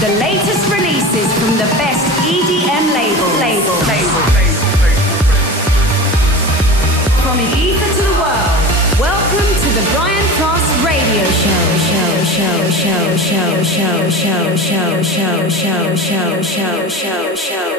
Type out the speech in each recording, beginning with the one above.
The latest releases from the best EDM label. label. label. From the ether to the world. Welcome to the Brian Cross Radio Show. Show. Show. Show. Show. Show. Show. Show. Show. Show. Show. Show. Show. Show.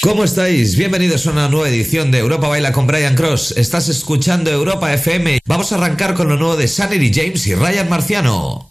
¿Cómo estáis? Bienvenidos a una nueva edición de Europa Baila con Brian Cross. Estás escuchando Europa FM. Vamos a arrancar con lo nuevo de Sanity James y Ryan Marciano.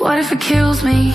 What if it kills me?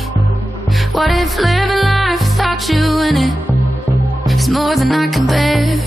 What if living life without you in it is more than I can bear?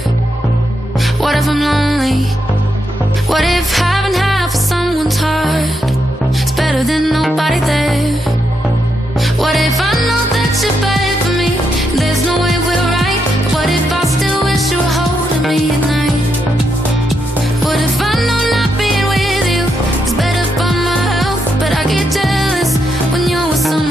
What if I'm lonely? What if having half of someone's heart is better than nobody there?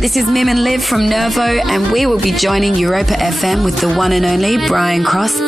This is Mim and Liv from Nervo, and we will be joining Europa FM with the one and only Brian Cross.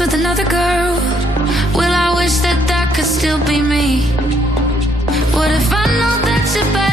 with another girl. Will I wish that? could still be me? What if I know that you're back?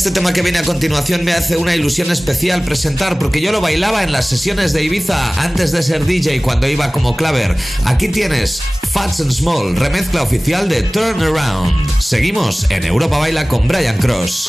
este tema que viene a continuación me hace una ilusión especial presentar porque yo lo bailaba en las sesiones de Ibiza antes de ser DJ cuando iba como claver. Aquí tienes Fats and Small, remezcla oficial de Around. Seguimos en Europa Baila con Brian Cross.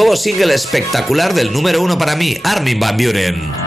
nuevo single espectacular del número uno para mí, Armin Van Buren.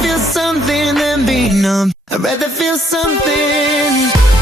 feel something than be numb. I'd rather feel something.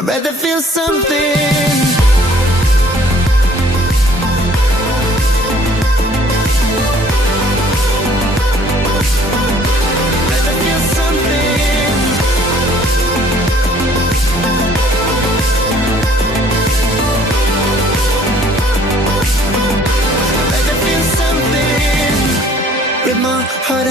I'd rather feel something.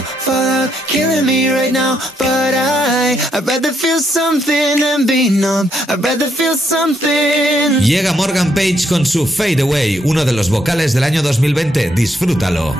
out, fall out, killing me right now. But I, I'd rather feel something than be numb. I'd rather feel something. Llega Morgan Page con su Fade Away, uno de los vocales del año 2020. Disfrútalo.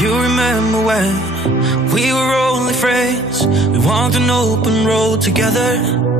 You remember when we were only friends. We walked an open road together.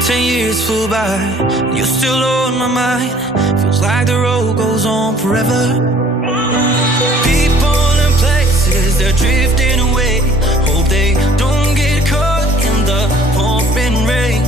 Ten years flew by, you're still on my mind. Feels like the road goes on forever. People and places, they're drifting away. Hope they don't get caught in the pouring rain.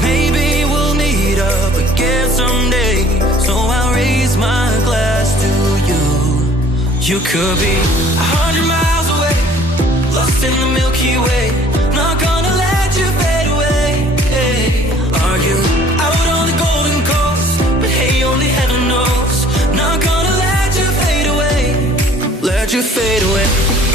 Maybe we'll meet up again someday. So I'll raise my glass to you. You could be a hundred miles away, lost in the Milky Way.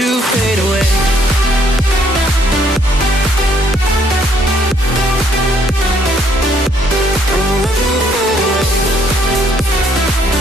to fade away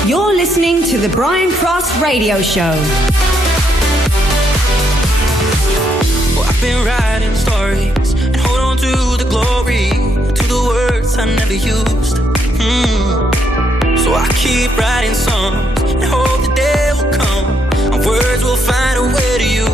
You're listening to the Brian Cross Radio Show. Well, I've been writing stories and hold on to the glory, to the words I never used. Mm. So I keep writing songs and hold the day words will find a way to you.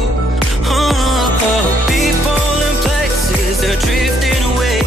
Oh, oh, oh. People and places, they're drifting away.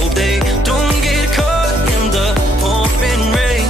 Hope they don't get caught in the pouring rain.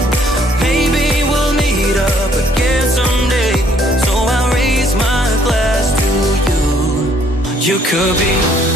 Maybe we'll meet up again someday. So I'll raise my glass to you. You could be.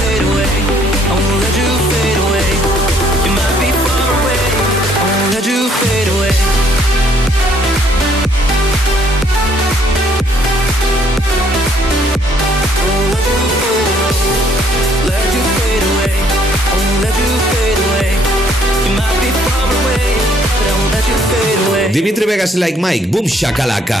Dimitri Vegas Like Mike, boom shakalaka.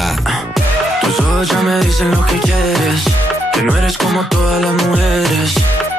Tus ojos ya me dicen lo que quieres, que no eres como todas las mujeres.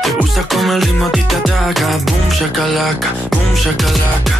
Te gusta como el ritmo a ti te ataca, boom shakalaka, boom shakalaka.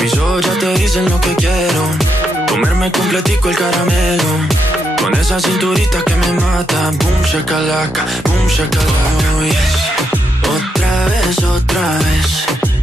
Mis ojos ya te dicen lo que quiero, comerme completico el caramelo. Con esa cinturita que me mata, boom shakalaka, boom shakalaka. Oh, otra vez, otra vez,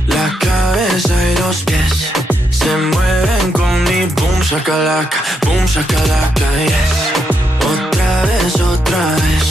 la cabeza y los pies se mueven con mi boom sacalaca, boom sacalaca, yes. Otra vez, otra vez,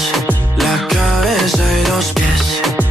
la cabeza y los pies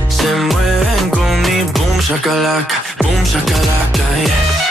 se mueven con mi boom sacalaca, boom sacalaca, yes.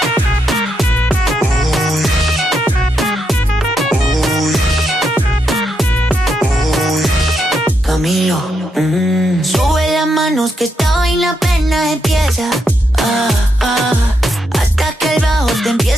Camilo, mm, sube las manos que estaba en la pena empieza.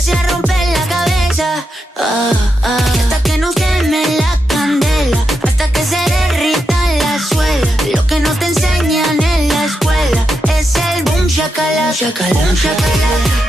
Se a la cabeza. Ah, ah. hasta que nos queme la candela, hasta que se derrita la suela. Lo que no te enseñan en la escuela es el boom shakalaka, boom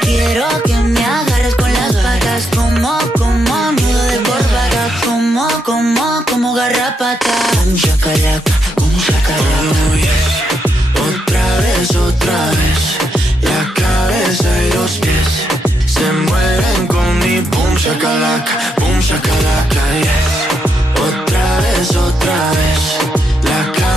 Quiero que me agarres con las patas, como, como nudo de corbata, como, como, como garrapata. Boom shakalaka.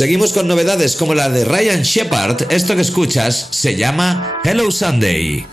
Seguimos con novedades como la de Ryan Shepard. Esto que escuchas se llama Hello Sunday.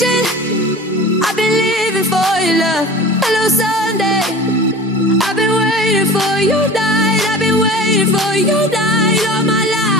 reaching. I've been living for your love. Hello, Sunday. I've been waiting for you night. I've been waiting for you night all my life.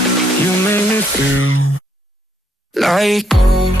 You make me feel like gold.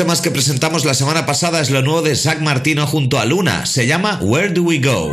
temas que presentamos la semana pasada es lo nuevo de Zach Martino junto a Luna. Se llama Where Do We Go?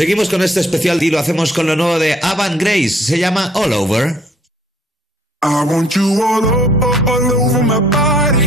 Seguimos con este especial y lo hacemos con lo nuevo de Avan Grace. Se llama All Over. I want you all, all over my body.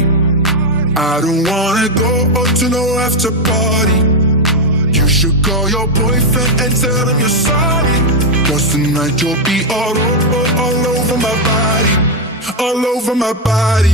I don't wanna go to no after party. You should call your boyfriend and tell him you're sorry. Cause tonight you'll be all, over all over my body. All over my body.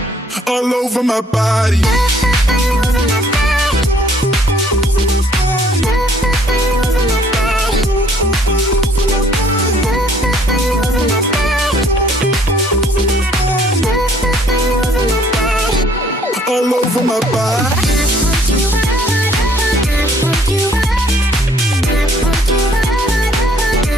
all over my body.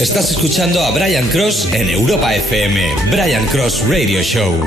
Estás escuchando a Brian Cross en Europa FM. Brian Cross Radio Show.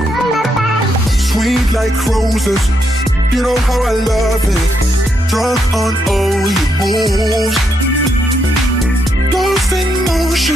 Sweet like roses, you know how I love it. Drunk on all your moves. Lost in motion,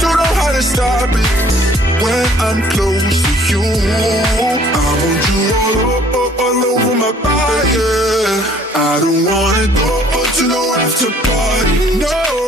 don't know how to stop it. When I'm close to you, I want you all, all, all over my body. I don't wanna go to no after party, no.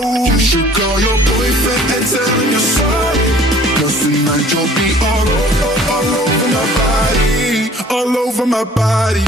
my body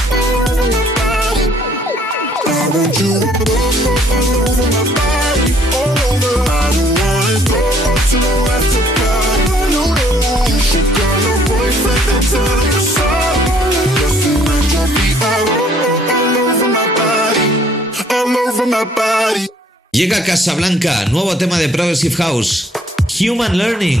Llega Casablanca, nuevo tema de Progressive House, Human Learning.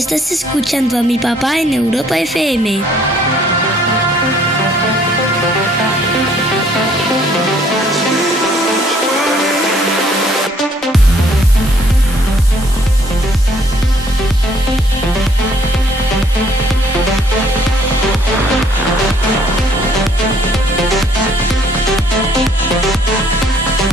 Estás escuchando a mi papá en Europa FM.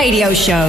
radio show.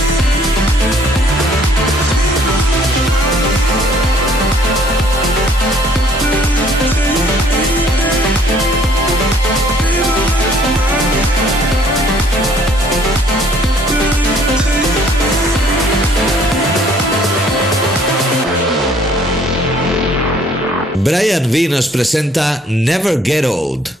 Brian Vinos presenta Never Get Old.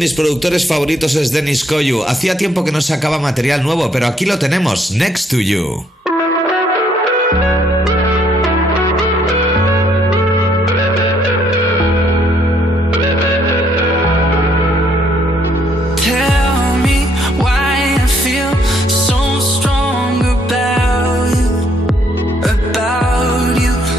mis productores favoritos es Dennis Koyu. Hacía tiempo que no sacaba material nuevo, pero aquí lo tenemos, Next to You.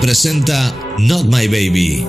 presenta Not My Baby.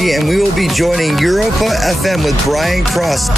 and we will be joining Europa FM with Brian Cross.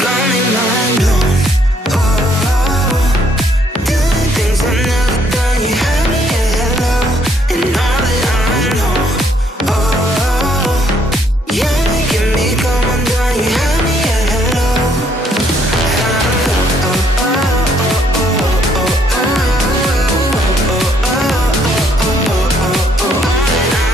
Come light.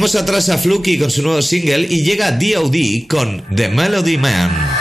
Vamos atrás a Fluky con su nuevo single y llega DOD con The Melody Man.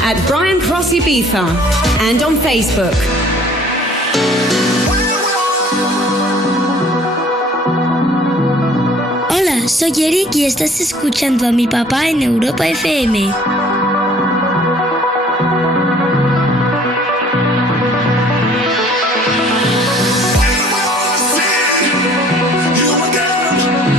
at Brian Cross Ibiza and on Facebook. Hola, soy Eric y estás escuchando a mi papá en Europa FM.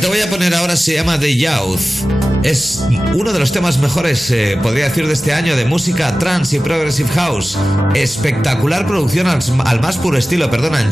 te voy a poner ahora se llama The Youth. Es uno de los temas mejores, eh, podría decir, de este año de música trans y progressive house. Espectacular producción al, más puro estilo, perdón, a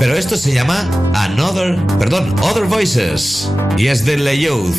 Pero esto se llama Another, perdón, Other Voices. Y es de The Youth.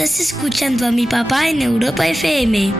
Estás escuchando a mi papá en Europa FM.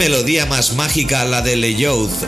melodía más mágica la de Le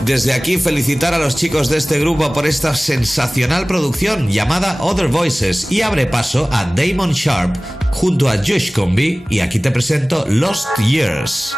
Desde aquí felicitar a los chicos de este grupo por esta sensacional producción llamada Other Voices y abre paso a Damon Sharp junto a Josh Combi y aquí te presento Lost Years.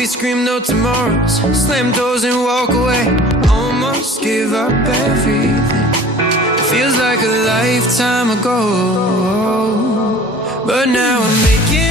we scream no tomorrows, slam doors and walk away. Almost give up everything. Feels like a lifetime ago, but now I'm making.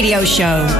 radio show.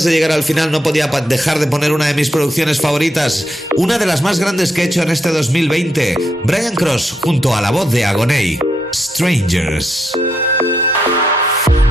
antes de llegar al final no podía dejar de poner una de mis producciones favoritas, una de las más grandes que he hecho en este 2020, Brian Cross junto a la voz de Agoney, Strangers.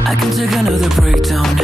I can take another breakdown.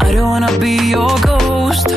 I don't wanna be your ghost.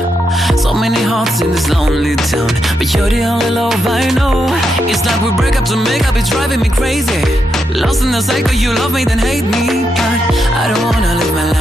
So many hearts in this lonely town, but you're the only love I know. It's like we break up to make up, it's driving me crazy. Lost in the cycle, you love me, then hate me. But I don't wanna live my life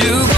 jukebox.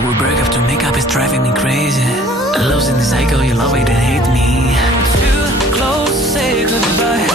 break up break make up. is driving me crazy. Lost in the cycle, you love it and hate me. Too close to say goodbye.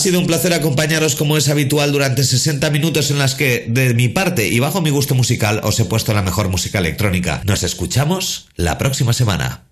Ha sido un placer acompañaros como es habitual durante 60 minutos en las que, de mi parte y bajo mi gusto musical, os he puesto la mejor música electrónica. Nos escuchamos la próxima semana.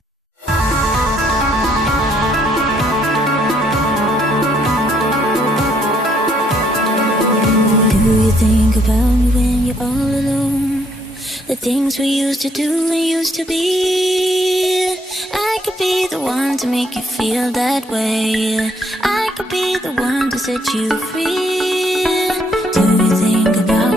could be the one to set you free.